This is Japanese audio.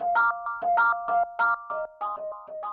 Thank you.